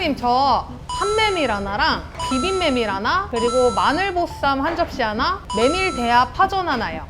사장님 저 한메밀 하나랑 비빔메밀 하나 그리고 마늘보쌈 한 접시 하나 메밀 대하 파전 하나요.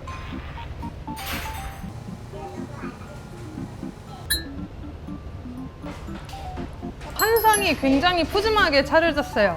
한상이 굉장히 푸짐하게 차려졌어요.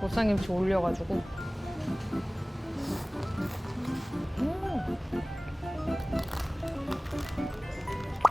보쌈김치 올려가지고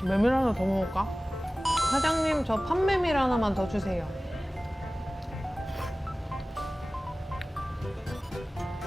메밀 하나 더 먹을까? 사장님 저 판메밀 하나만 더 주세요.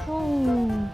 음.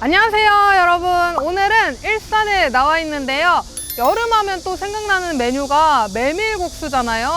안녕하세요 여러분 오늘은 일산에 나와 있는데요 여름하면 또 생각나는 메뉴가 메밀국수잖아요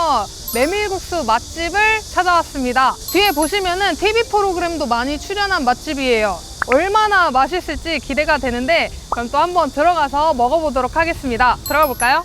메밀국수 맛집을 찾아왔습니다 뒤에 보시면은 TV 프로그램도 많이 출연한 맛집이에요 얼마나 맛있을지 기대가 되는데 그럼 또 한번 들어가서 먹어보도록 하겠습니다. 들어가 볼까요?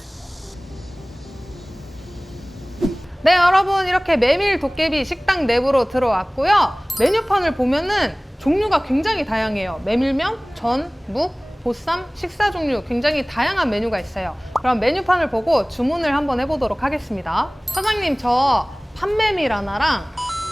네 여러분. 이렇게 메밀 도깨비 식당 내부로 들어왔고요. 메뉴판을 보면은 종류가 굉장히 다양해요. 메밀면, 전, 묵, 보쌈, 식사 종류 굉장히 다양한 메뉴가 있어요. 그럼 메뉴판을 보고 주문을 한번 해보도록 하겠습니다. 사장님 저 판메밀 하나랑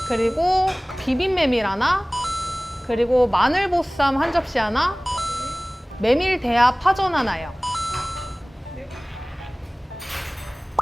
그리고 비빔메밀 하나 그리고 마늘보쌈 한 접시 하나 메밀 대하 파전 하나요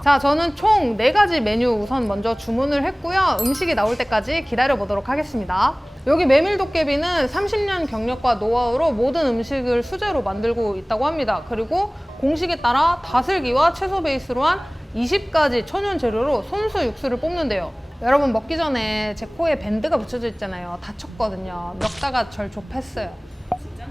자, 저는 총 네가지 메뉴 우선 먼저 주문을 했고요. 음식이 나올 때까지 기다려 보도록 하겠습니다. 여기 메밀도깨비는 30년 경력과 노하우로 모든 음식을 수제로 만들고 있다고 합니다. 그리고 공식에 따라 다슬기와 채소 베이스로 한 20가지 천연 재료로 손수 육수를 뽑는데요. 여러분 먹기 전에 제 코에 밴드가 붙여져 있잖아요. 다쳤거든요. 먹다가 절 좁혔어요. 진짜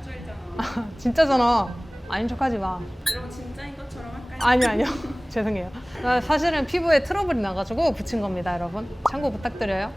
쩔잖아. 진짜잖아. 아닌 척하지 마. 여러분 진짜인 것처럼 할까요? 아니요, 아니요. 죄송해요. 아, 사실은 피부에 트러블이 나가지고 붙인 겁니다, 여러분. 참고 부탁드려요.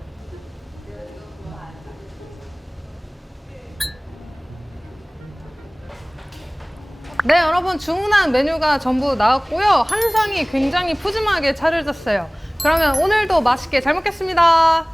네, 여러분 주문한 메뉴가 전부 나왔고요. 한상이 굉장히 푸짐하게 차려졌어요. 그러면 오늘도 맛있게 잘 먹겠습니다.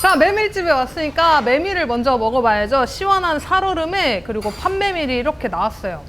자, 메밀집에 왔으니까 메밀을 먼저 먹어봐야죠. 시원한 살얼음에 그리고 판메밀이 이렇게 나왔어요.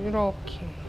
이렇게.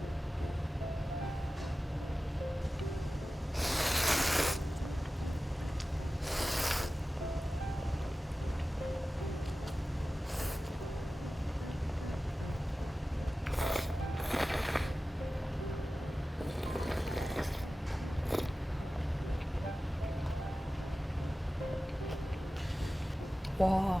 와,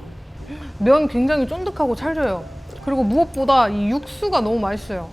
면 굉장히 쫀득하고 찰져요. 그리고 무엇보다 이 육수가 너무 맛있어요.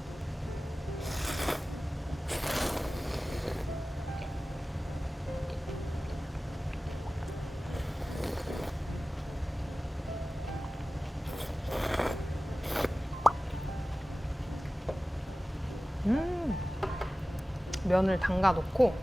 음, 면을 담가 놓고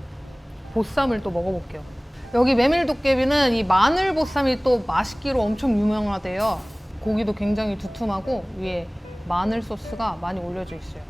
보쌈을 또 먹어볼게요. 여기 메밀도깨비는 이 마늘 보쌈이 또 맛있기로 엄청 유명하대요. 고기도 굉장히 두툼하고 위에 마늘 소스가 많이 올려져 있어요.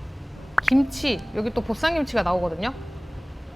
김치 여기 또 보쌈김치가 나오거든요.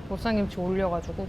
보쌈김치 올려가지고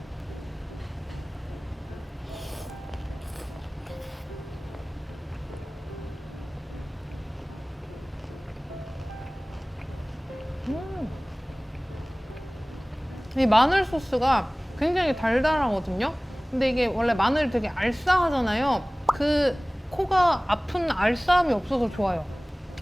이 마늘 소스가 굉장히 달달하거든요. 근데 이게 원래 마늘 되게 알싸하잖아요. 그 코가 아픈 알싸함이 없어서 좋아요.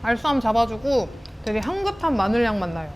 알싸함 잡아주고 되게 향긋한 마늘 향 맛 나요.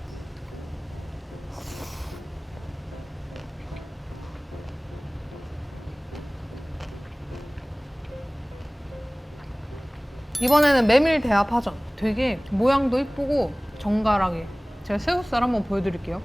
이번에는 메밀 대하 파전. 되게 모양도 이쁘고 정갈하게. 제가 새우살 한번 보여드릴게요.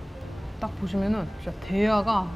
딱 보시면은 진짜 대하가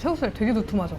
새우살 되게 두툼하죠?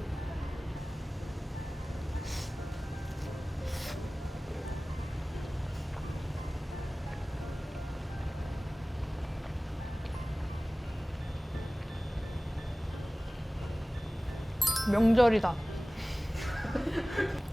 명절이다.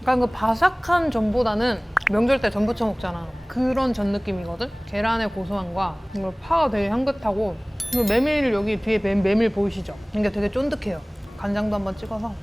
약간 그 바삭한 전보다는 명절 때 전 부쳐 먹잖아. 그런 전 느낌이거든? 계란의 고소함과 이거 파가 되게 향긋하고 그리고 메밀 여기 뒤에 메, 메밀 보이시죠? 이게 되게 쫀득해요. 간장도 한번 찍어서.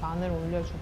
마늘 올려주고.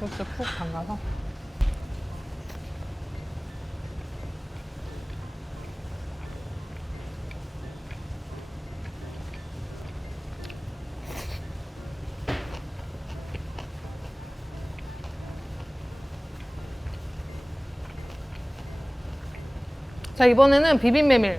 소스 푹 담가서 자 이번에는 비빔메밀.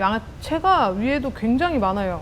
야채가 위에도 굉장히 많아요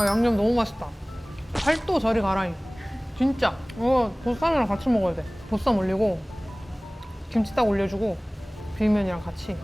아 양념 너무 맛있다. 팔도 저리 가라니. 진짜. 어 보쌈이랑 같이 먹어야 돼. 보쌈 올리고 김치 딱 올려주고 비빔면이랑 같이.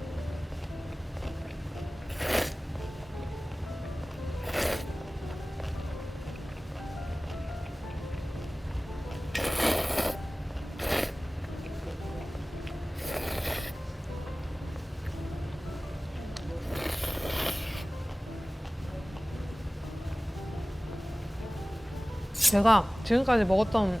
제가 지금까지 먹었던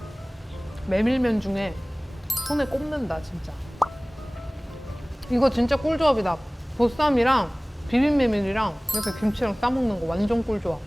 메밀면 중에 손에 꼽는다 진짜. 이거 진짜 꿀조합이다. 보쌈이랑 비빔메밀이랑 이렇게 김치랑 싸먹는 거 완전 꿀조합.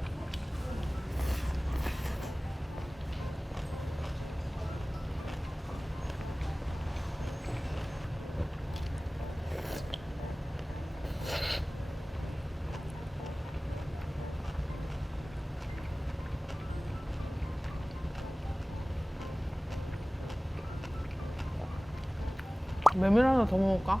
메밀 하나 더 먹을까?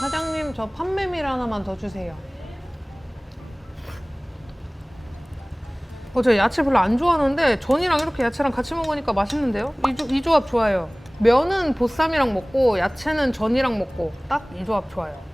사장님 저 판메밀 하나만 더 주세요. 어, 저 야채 별로 안 좋아하는데 전이랑 이렇게 야채랑 같이 먹으니까 맛있는데요? 이, 조, 이 조합 좋아요. 면은 보쌈이랑 먹고 야채는 전이랑 먹고 딱 이 조합 좋아요.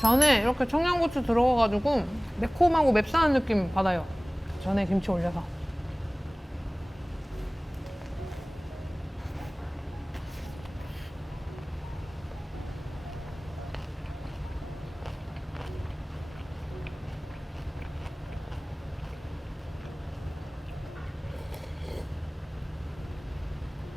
전에 이렇게 청양고추 들어가가지고 매콤하고 맵싸한 느낌 받아요. 전에 김치 올려서.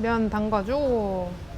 면 담가줘.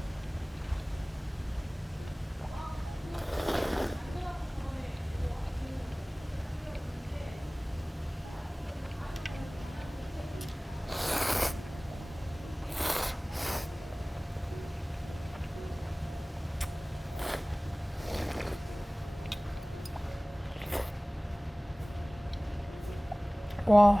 와.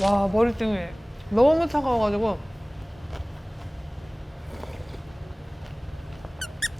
와, 머리등이 너무 차가워가지고.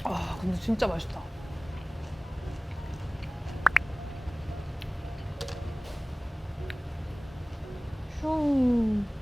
아, 근데 진짜 맛있다. 슝.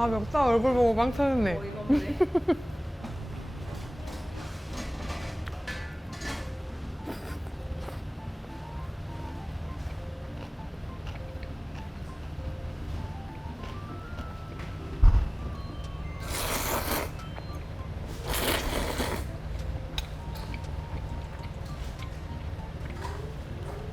아, 멱살 얼굴 보고 빵 터졌네. 어이가 없네.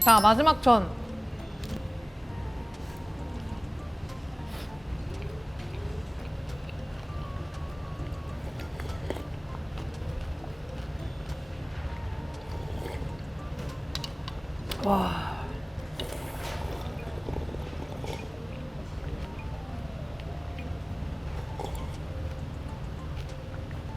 자, 마지막 전.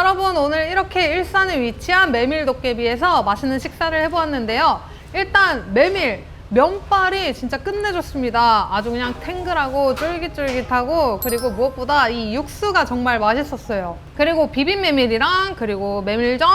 여러분 오늘 이렇게 일산에 위치한 메밀 도깨비에서 맛있는 식사를 해보았는데요. 일단 메밀 면발이 진짜 끝내줬습니다. 아주 그냥 탱글하고 쫄깃쫄깃하고 그리고 무엇보다 이 육수가 정말 맛있었어요. 그리고 비빔 메밀이랑 그리고 메밀전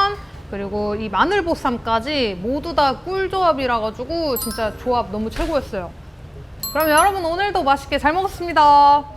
그리고 이 마늘보쌈까지 모두 다 꿀조합이라 가지고 진짜 조합 너무 최고였어요. 그럼 여러분 오늘도 맛있게 잘 먹었습니다.